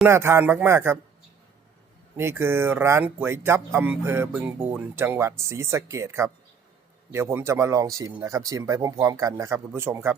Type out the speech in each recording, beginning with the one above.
น่าทานมากๆครับ นี่คือร้านก๋วยจับอำเภอบึงบูรจังหวัดศรีสะเกดครับ เดี๋ยวผมจะมาลองชิมนะครับ ชิมไปพร้อมๆกันนะครับ คุณผู้ชมครับ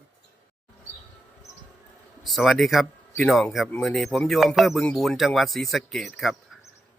สวัสดีครับ พี่น้องครับมือนี้ผมอยู่อำเภอบึงบูรจังหวัดศรีสะเกดครับ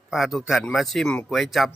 พาทุกท่านมาชิมก๋วยจับ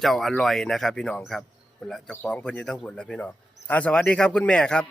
เจ้าอร่อยนะครับ พี่น้องครับคนละเจ้าของเพิ่นยู่ทั้งหุ่นแล้วพี่น้องอ่าสวัสดีครับคุณแม่ครับ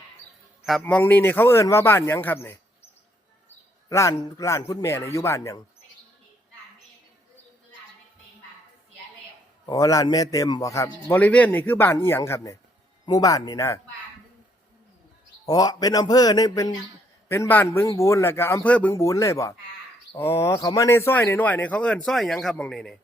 ครับมองนี่นี่เขาเอิ่นว่าบ้านหยังครับเนี่ย ร้านร้านคุณแม่เนี่ยอยู่บ้านหยังอ๋อร้านแม่เต็มบ่ครับ บริเวณนี่คือบ้านอีหยังครับเนี่ยหมู่บ้านนี่นะอ๋อเป็นอำเภอนี่เป็นเป็นบ้านบึงบูนแล้วก็อำเภอบึงบูนเลยบ่อ๋อเขามาในซอยในน้อยๆนี่เขาเอิ้นซอยหยังครับบางนี่นี่ย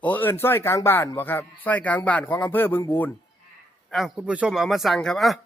โอ้เอิ้นซอยกลางบ้านบ่ครับซอยกลางบ้านของอำเภอบึงบูนอ้าวคุณผู้ชมเอามาสั่งครับอ้าว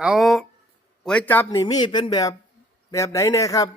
เอาก๋วยจับนี่มีเป็นแบบ แบบไหนแน่ครับ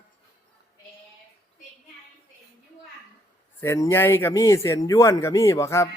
เส้นใหญ่ก็มีเส้นย้วนก็มีบ่ครับ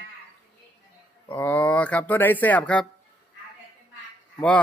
อ๋อครับตัวไหนแซ่บครับบ่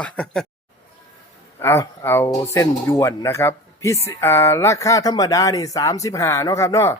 เอาเอาเส้นยวนนะครับพิเศษอ่าราคาธรรมดานี่สามสิบห้าเนาะครับเนาะ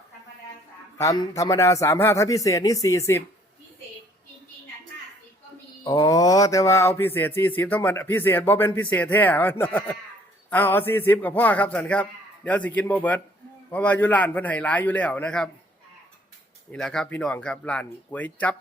ทำธรรมดาสามห้าถ้าพิเศษนี่สี่สิบพิเศษจริงๆนะห้าสิบก็มีอ๋อแต่ว่าเอาพิเศษสี่สิบธรรมดาพิเศษบ่เป็นพิเศษแท้เนาะ เอาเอาสี่สิบกับพ่อครับสันครับ เดี๋ยวสิกินโบเบิร์ตเพราะว่าอยู่ร้านเพิ่นให้หลายอยู่แล้วนะครับนี่แหละครับพี่น้องครับร้านก๋วยจับ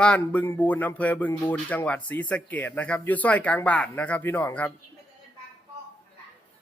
บ้านบึงบูนอำเภอบึงบูนจังหวัดศรีสะเกดนะครับ อยู่ซอยกลางบ้านนะครับ พี่น้องครับ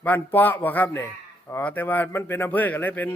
บ้านเปาะบ่ครับเนี่ยอ๋อแต่ว่ามันเป็นอำเภอกันเลยเป็น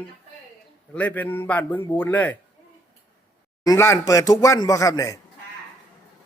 เลยเป็นบ้านบึงบูนเลย ร้านเปิดทุกวันบ่ครับเนี่ย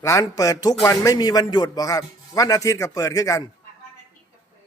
ร้านเปิดทุกวันไม่มีวันหยุดบ่ครับ วันอาทิตย์ก็เปิดคือกัน วันอาทิตย์ก็เปิด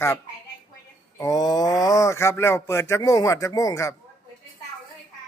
ค่ะครับใครได้คุยได้อ๋อครับแล้วเปิดจักโมงหอดจักโมงครับเปิดด้วยเต้าเลยค่ะ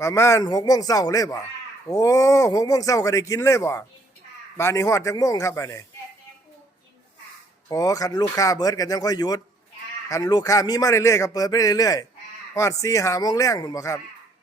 ประมาณหกโมงเช้าเลยบ่โอ้หกโมงเช้าก็ได้กินเลยบ่กินค่ะบ้านนี้หอดจักโมงครับบ้านนี้แต่แต่ผู้กินค่ะโอ้คันลูกค้าเบิดกันยังค่อยหยุดจ้าคันลูกค้ามีมาเรื่อยๆครับเปิดไปเรื่อยๆค่ะฮอดสี่หาโมงแรงพุ่นบ่ครับ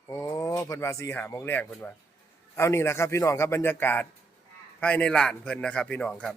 โอ้เพิ่นว่าสี่หาโมงแรงเพิ่นว่าเอานี่แหละครับ พี่น้องครับบรรยากาศภายในร้านเพิ่นนะครับ พี่น้องครับ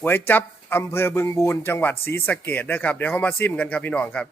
ก๋วยจับอำเภอบึงบูนจังหวัดศรีสะเกษนะครับ เดี๋ยวเฮามาซิมกันครับพี่น้องครับ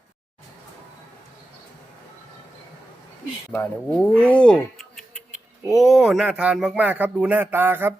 มาเนี่ยโอ้โอ้น่าทานมากๆครับ ดูหน้าตาครับ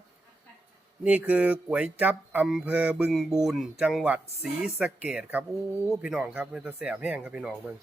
นี่คือก๋วยจับอำเภอบึงบูนจังหวัดศรีสะเกษครับโอ้พี่น้องครับเป็นตะแสบแห้งครับพี่น้องเบิ่ง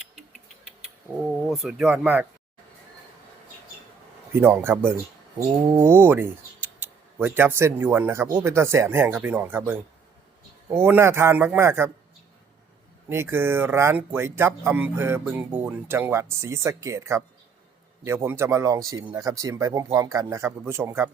โอ้สุดยอดมาก พี่น้องครับเบิ่งโอ้ดิ ก๋วยจับเส้นยวนนะครับ โอ้ เป็นตะแสบแห้งครับพี่น้องครับเบิงโอ้ น่าทานมากๆครับ นี่คือร้านก๋วยจับอำเภอบึงบูนจังหวัดศรีสะเกษครับ เดี๋ยวผมจะมาลองชิมนะครับ ชิมไปพร้อมๆกันนะครับคุณผู้ชมครับ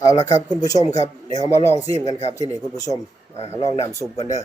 เอาละครับคุณผู้ชมครับ เดี๋ยวเรามาลองซิมกันครับที่นี่คุณผู้ชม อ่า ลองน้ำซุปกันเด้อ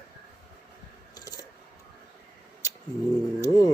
อืม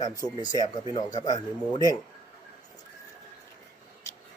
น้ำซุปนี่แซ่บครับพี่น้องครับ อ่านี่หมูเด้ง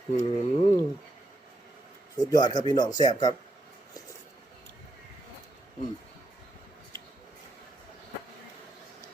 อืมสุดยอดครับพี่น้องแซ่บครับ อืม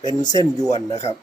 เป็นเส้นยวนนะครับ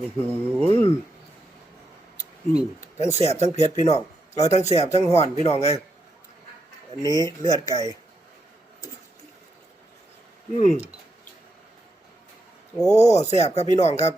อือหืออืมทั้งแสบทั้งเผ็ดพี่น้อง เราทั้งแสบทั้งห่อนพี่น้องเลยอันนี้เลือดไก่ อืม โอ้แสบครับพี่น้องครับ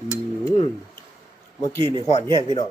อืมเมื่อกี้นี่ห่อนแห้งพี่น้อง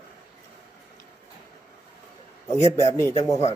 ลองเฮ็ดแบบนี้จังบ่ห่อน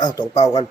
อ้าวตรงเป้ากัน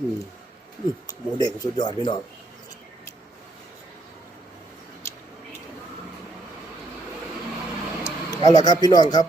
อืมหมูเด็กสุดยอดพี่น้องเอาละครับพี่น้องครับ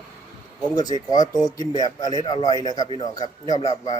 ผมก็สิขอตัวกินแบบอร่อยอร่อยนะครับ พี่น้องครับยอมรับว่า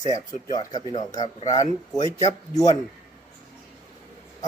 แซ่บสุดยอดครับพี่น้องครับ ร้านก๋วยจับยวน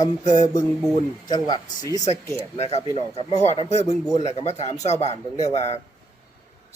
อำเภอบึงบูนจังหวัดศรีสะเกดนะครับ พี่น้องครับมาหอดอำเภอบึงบูนแล้วก็มาถามชาวบ้านเพิ่งได้ว่า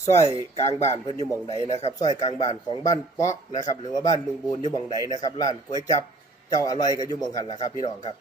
ซอยกลางบ้านเพิ่นอยู่หม่องใดนะครับซอยกลางบ้านของบ้านเปาะนะครับ หรือว่าบ้านบึงบูนอยู่หม่องใดนะครับร้านก๋วยจับเจ้าอร่อยก็อยู่หม่องหันล่ะครับ พี่น้องครับ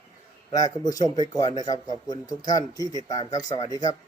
ลาคุณผู้ชมไปก่อนนะครับ ขอบคุณทุกท่านที่ติดตามครับสวัสดีครับ